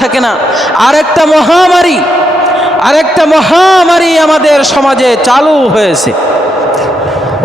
থাকে না। আরেকটা মহামারী আরেকটা মহামারী আমাদের সমাজে চালু হয়েছে।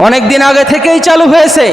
অনেক দিন আগে থেকেই চালু হয়েছে,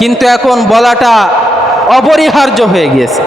কিন্তু এখন বলাটা অপরিহার্য হয়ে গিয়েছে।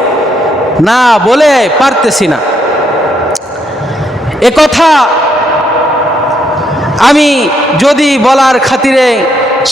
না বলে পারতেছি না। এ কথা আমি যদি বলার খাতিরে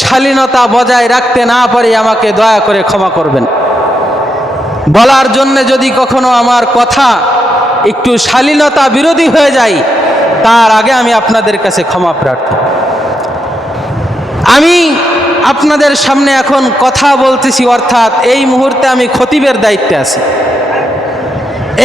শালীনতা বজায় রাখতে না পারি, আমাকে দয়া করে ক্ষমা করবেন। বলার জন্যে যদি কখনো আমার কথা একটু শালীনতা বিরোধী হয়ে যায়, তার আগে আমি আপনাদের কাছে ক্ষমা প্রার্থী। আমি আপনাদের সামনে এখন কথা বলতেছি, অর্থাৎ এই মুহূর্তে আমি খতিবের দায়িত্বে আছি।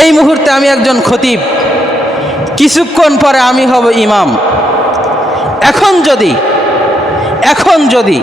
এই মুহূর্তে আমি একজন খতিব। কিছুক্ষণ পরে আমি হব ইমাম। এখন যদি এখন যদি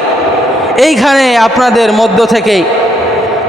এইখানে আপনাদের মধ্য থেকে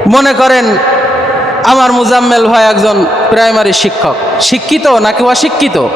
মনে করেন আমার মুজাম্মেল ভাই একজন প্রাইমারি শিক্ষক। শিক্ষিত নাকি অশিক্ষিত?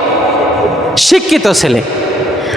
শিক্ষিত ছেলে।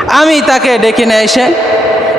আমি তাকে ডেকে নিয়ে এসে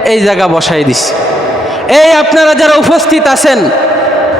এই জায়গা বসাই দিছি। এই আপনারা যারা উপস্থিত আছেন,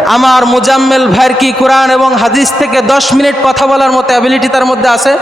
আমার মুজাম্মেল ভাইয়ের কি কোরআন এবং হাদিস থেকে দশ মিনিট কথা বলার মতো অ্যাবিলিটি তার মধ্যে আছে?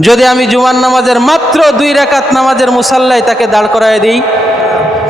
যদি আমি জুমান নামাজের মাত্র দুই রেখাত নামাজের মুসাল্লায় তাকে দাঁড় করাই দিই,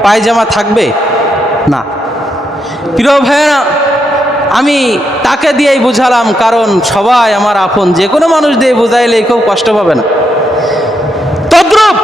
পায়জামা থাকবে? না। প্রিয় ভাইয়েরা আমি তাকে দিয়েই বুঝালাম, কারণ সবাই আমার আপন, যে কোনো মানুষ দিয়ে বুঝাইলে কেউ কষ্ট পাবে না। তদ্রুপ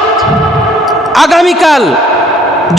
আগামীকাল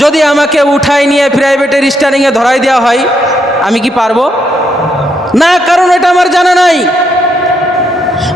যদি আমাকে উঠাই নিয়ে প্রাইভেটের স্টারিংয়ে ধরাই দেওয়া হয়, আমি কি পারব? না, কারণ এটা আমার জানা নাই।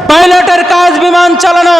পাইলটের কাজ বিমান চালানো,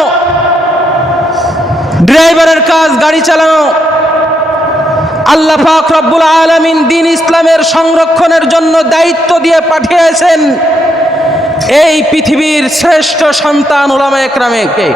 ড্রাইভারের কাজ গাড়ি চালানো আল্লাহ পাক রব্বুল আলমিন দিন ইসলামের সংরক্ষণের জন্য দায়িত্ব দিয়ে পাঠিয়েছেন এই পৃথিবীর শ্রেষ্ঠ সন্তান ওলামা একরামেকে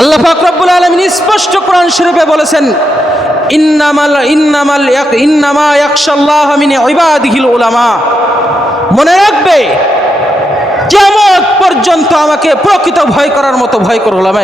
আল্লাহ পাক রব্বুল আলমিন স্পষ্ট কোরআন শরীফে বলেছেন, ইন্নামাল ইন্নামাল ইন্নামা ইয়াকশাল্লাহ মিন উলামা। মনে রাখবে কেমন পর্যন্ত আমাকে প্রকৃত ভয় করার মতো ভয় করো ওলামা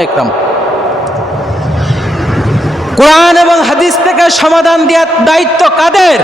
কোরআন এবং হাদিস থেকে সমাধান দেওয়ার দায়িত্ব কাদের?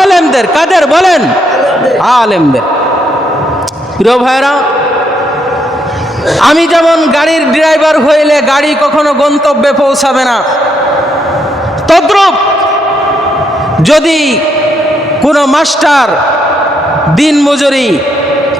আলেমদের। কাদের বলেন? আলেমদের। প্রিয় ভাইরা আমি যেমন গাড়ির ড্রাইভার হইলে গাড়ি কখনো গন্তব্যে পৌঁছাবে না, তদ্রূপ যদি কোনো মাস্টার দিন মজুরি,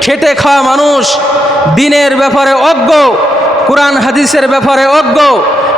খেটে খাওয়া মানুষ দিনের ব্যাপারে অজ্ঞ, কোরআন হাদিসের ব্যাপারে অজ্ঞ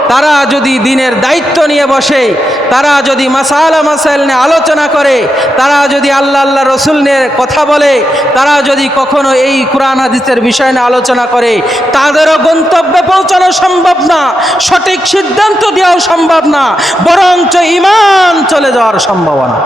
তারা যদি দিনের দায়িত্ব নিয়ে বসে, তারা যদি মাসালা মাসাইল নিয়ে আলোচনা করে, তারা যদি আল্লাহ আল্লাহ রসুল নিয়ে কথা বলে, তারা যদি কখনো এই কোরআন হাদিসের বিষয় নিয়ে আলোচনা করে, তাদেরও গন্তব্যে পৌঁছানো সম্ভব না, সঠিক সিদ্ধান্ত দেওয়াও সম্ভব না, বরঞ্চ ইমান চলে যাওয়ার সম্ভাবনা।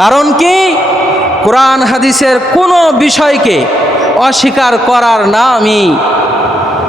কারণ কি? কোরআন হাদিসের কোনো বিষয়কে অস্বীকার করার নামই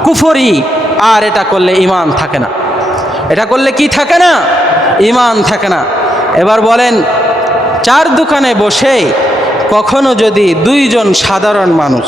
কুফরি। আর এটা করলে ইমান থাকে না। এটা করলে কি থাকে না? ইমান থাকে না। এবার বলেন, চার দোকানে বসে কখনো যদি দুইজন সাধারণ মানুষ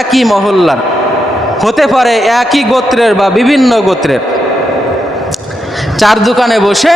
একই মহল্লার, হতে পারে একই গোত্রের বা বিভিন্ন গোত্রের, চার দোকানে বসে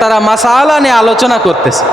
তারা মাসালা নিয়ে আলোচনা করতেছে।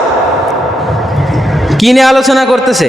কি নিয়ে আলোচনা করতেছে?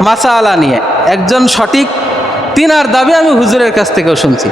মাসালা নিয়ে। একজন সঠিক, তিনার দাবি আমি হুজুরের কাছ থেকেও শুনছি।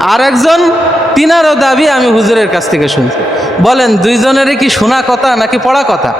আর একজন তিনারও দাবি আমি হুজুরের কাছ থেকে শুনছি। বলেন, দুইজনেরই কি শোনা কথা নাকি পড়া কথা?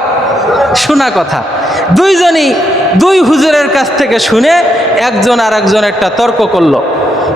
শোনা কথা। দুইজনই দুই হুজুরের কাছ থেকে শুনে একজন আর একজন একটা তর্ক করল।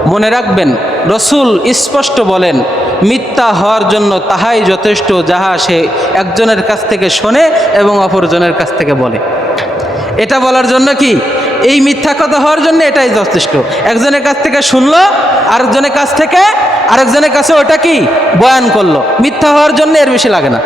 মনে রাখবেন, রসুল স্পষ্ট বলেন, মিথ্যা হওয়ার জন্য তাহাই যথেষ্ট, যাহা সে একজনের কাছ থেকে শোনে এবং অপরজনের কাছ থেকে বলে। এটা বলার জন্য কি? এই মিথ্যা কথা হওয়ার জন্য এটাই যথেষ্ট। একজনের কাছ থেকে শুনলো, আরেকজনের কাছ থেকে, আরেকজনের কাছে ওটা কি? বয়ান করল। মিথ্যা হওয়ার জন্য এর বেশি লাগে না।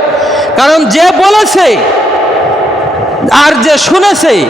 কারণ যে বলেছে, আর যে শুনেছে,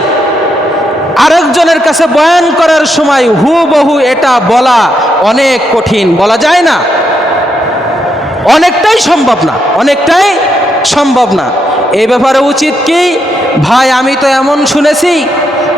আরেকজনের কাছে বয়ান করার সময় হুবহু এটা বলা অনেক কঠিন। বলা যায় না। অনেকটাই সম্ভব না। অনেকটাই সম্ভব না। এই ব্যাপারে উচিত কি? ভাই, আমি তো এমন শুনেছি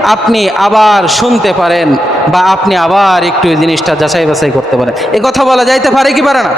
আপনি আবার শুনতে পারেন বা আপনি আবার একটু এই জিনিসটা যাচাই বাছাই করতে পারেন। এ কথা বলা যাইতে পারে কি পারে না?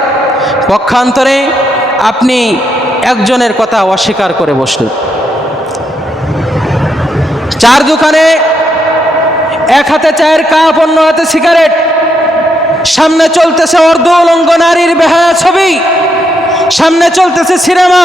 পক্ষান্তরে আপনি একজনের কথা অস্বীকার করে বসলেন। চার দোকানে এক হাতে চায়ের কাপ, অন্য হাতে সিগারেট। সামনে চলতেছে অর্ধ উলঙ্গ নারীর বেহায়া ছবি। সামনে চলতেছে সিনেমা।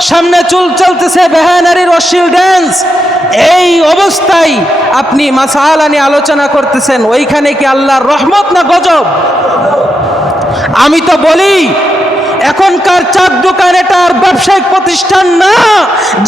সামনে চুল, চলতেছে বেহায়া নারীর অশ্লীল ড্যান্স এই অবস্থায় আপনি মাসালা নিয়ে আলোচনা করতেছেন, ওইখানে কি আল্লাহর রহমত না গজব? আমি তো বলি, এখনকার চার দোকান এটা আর ব্যবসায়িক প্রতিষ্ঠান না,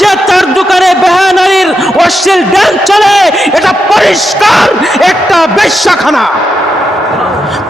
যে চার দোকানে বেহানারির অশ্লীল ড্যান্স চলে, এটা পরিষ্কার একটা বেশ্যাখানা।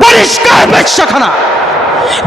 পরিষ্কার বেশ্যাখানা।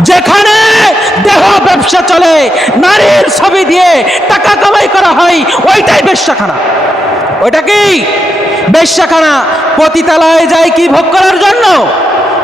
যেখানে দেহ ব্যবসা চলে, নারীর ছবি দিয়ে টাকা কামাই করা হয়, ওইটাই বেশ্যাখানা। ওইটা কি? বেশ্যাখানা পতিতালয়ে যায় কি ভোগ করার জন্য?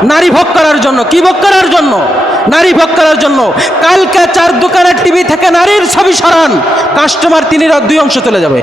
নারী ভোগ করার জন্য। কি ভোগ করার জন্য? নারী ভোগ করার জন্য। কালকে চার দোকানের টিভি থেকে নারীর ছবি সরান। কাস্টমার তিনি দুই অংশ চলে যাবে।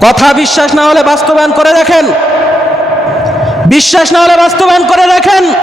কথা বিশ্বাস না হলে বাস্তবায়ন করে দেখেন। বিশ্বাস না হলে বাস্তবায়ন করে দেখেন।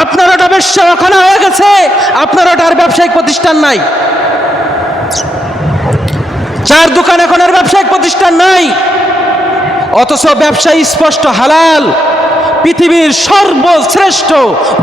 আপনার ওটা ব্যবসাখানা হয়ে গেছে। আপনার ওটা আর ব্যবসায়িক প্রতিষ্ঠান নাই। চার দোকান এখন আর ব্যবসায়িক প্রতিষ্ঠান নাই। অথচ ব্যবসায়ী স্পষ্ট হালাল। পৃথিবীর সর্বশ্রেষ্ঠ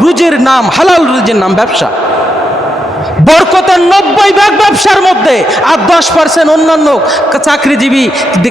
রুজির নাম, হালাল রুজির নাম ব্যবসা। বরকতের নব্বই ভাগ ব্যবসার মধ্যে আর দশ পার্সেন্ট অন্যান্য চাকরিজীবী,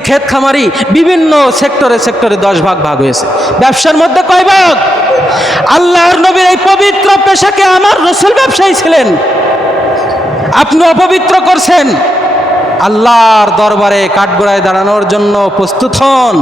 ক্ষেত খামারি, বিভিন্ন সেক্টরে সেক্টরে দশ ভাগ ভাগ হয়েছে। ব্যবসার মধ্যে কয় ভাগ? আল্লাহর নবীর এই পবিত্র পেশাকে আমার রসুল ব্যবসায়ী ছিলেন। আপনি অপবিত্র করছেন। আল্লাহর দরবারে কাঠগোড়ায় দাঁড়ানোর জন্য প্রস্তুত হন।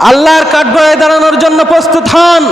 আল্লাহর কাঠগড়ায় দাঁড়ানোর জন্য প্রস্তুত হন।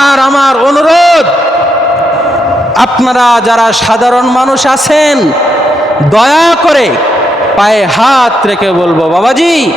আর আমার অনুরোধ, আপনারা যারা সাধারণ মানুষ আছেন, দয়া করে পায়ে হাত রেখে বলব, বাবাজি,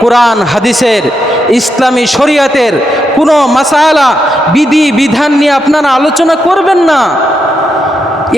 কোরআন, হাদিসের, ইসলামী শরিয়াতের কোনো মাসালা, বিধি, বিধান নিয়ে আপনারা আলোচনা করবেন না।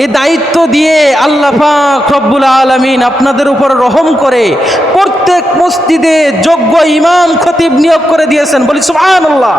এ দায়িত্ব দিয়ে আল্লাহ পাক রব্বুল আলমিন আপনাদের উপর রহম করে প্রত্যেক মসজিদে যোগ্য ইমাম খতিব নিয়োগ করে দিয়েছেন। বলি সুবহান আল্লাহ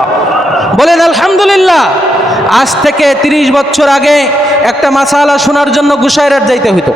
বলেন আলহামদুলিল্লাহ। আজ থেকে ৩০ বছর আগে একটা মাসালা শোনার জন্য গুসাইরাট যাইতে হইতো।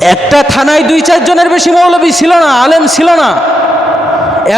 একটা থানায় দুই চারজনের বেশি মৌলবী ছিল না, আলেম ছিল না।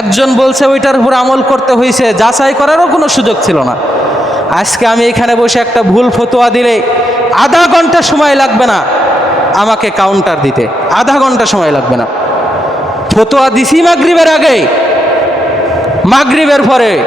একজন বলছে, ওইটার উপর আমল করতে হয়েছে যাচাই করারও কোনো সুযোগ ছিল না। আজকে আমি এখানে বসে একটা ভুল ফতোয়া দিলে আধা ঘণ্টা সময় লাগবে না আমাকে কাউন্টার দিতে। আধা ঘণ্টা সময় লাগবে না। ফতোয়া দিছি মাগরিবের আগে। মাগরিবের পরে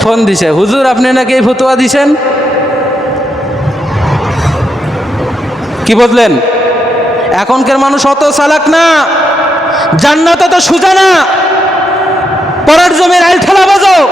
ফোন দিছে। হুজুর, আপনি নাকি এই ফতোয়া দিছেন? কি বললেন? এখনকার মানুষ অত চালাক না। জান্নাত তো সুজা না। পরের জমির আইল ঠেলা বাজো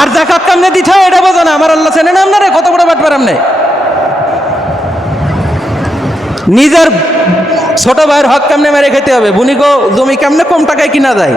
আর জাকাত কামনে দিতে হয়, এটা বোঝো না। আমার আল্লাহ চেনে না আপনারে, কত বড় বাট পারাম নিজের ছোট ভাইয়ের হক কেমনে মেরে খেতে হবে। বুনিগো জমি কেমনে কম টাকায় কিনা যায়।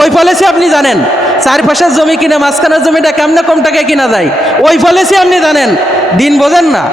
ওই পলিসি আপনি জানেন, চারপাশের জমি কিনে, মাঝখানের জমিটা কেমনে কম টাকায় কিনা যায়। ওই পলিসি আপনি জানেন, দিন বোঝেন না।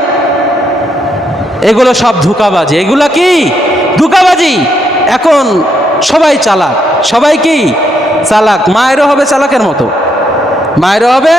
এগুলো সব ধোকাবাজি। এগুলো কি? ধোকাবাজি। এখন সবাই চালাক। সবাই কি? চালাক। মায়েরও হবে চালাকের মতো। মায়েরও হবে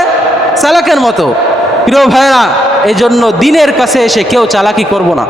চালাকের মতো। প্রিয় ভাইরা এই জন্য দিনের কাছে এসে কেউ চালাকি করব না।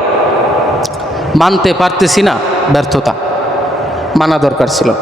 মানতে পারতেছি না ব্যর্থতা। মানা দরকার ছিল।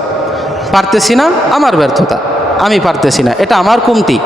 পারতেছি না আমার ব্যর্থতা। আমি পারতেছি না। এটা আমার কমতি।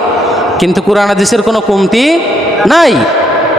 কিন্তু কোরআন হাদিসের কোনো কমতি নাই।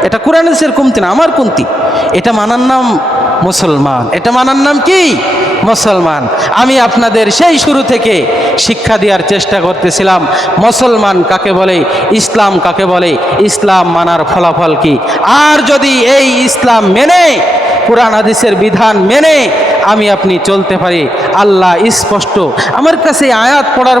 এটা কোরআন হাদিসের কমতি না, আমার কমতি। এটা মানার নাম মুসলমান। এটা মানার নাম কি? মুসলমান। আমি আপনাদের সেই শুরু থেকে শিক্ষা দেওয়ার চেষ্টা করতেছিলাম। মুসলমান কাকে বলে, ইসলাম কাকে বলে, ইসলাম মানার ফলাফল কি? আর যদি এই ইসলাম মেনে, কোরআন হাদিসের বিধান মেনে আমি আপনি চলতে পারি। আল্লাহ স্পষ্ট। আমার কাছে আয়াত পড়ার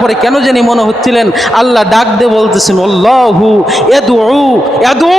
পরে কেন জানি মনে হচ্ছিলেন, আল্লাহ ডাক দে বলতেছেন অল্লাহু এদু এদু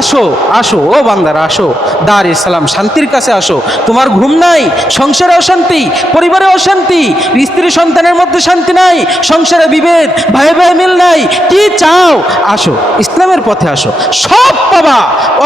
আসো আসো, ও বান্দার, আসো। দার ইসলাম শান্তির কাছে আসো। তোমার ঘুম নাই, সংসারে অশান্তি, পরিবারে অশান্তি, স্ত্রী সন্তানের মধ্যে শান্তি নাই, সংসারে বিভেদ, ভাই ভাই মিল নাই, কি চাও? আসো, ইসলামের পথে আসো। সব পাবা,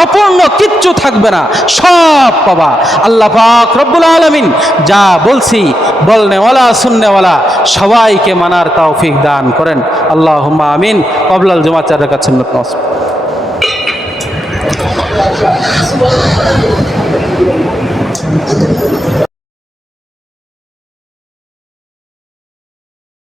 অপূর্ণ, কিচ্ছু থাকবে না, সব পাবা। আল্লাহ পাক রব্বুল আলমিন যা বলছি বলনেওয়ালা, শুননেওয়ালা, সবাইকে মানার তৌফিক দান করেন। আল্লাহ আমিন। কবলাল জমা কাছে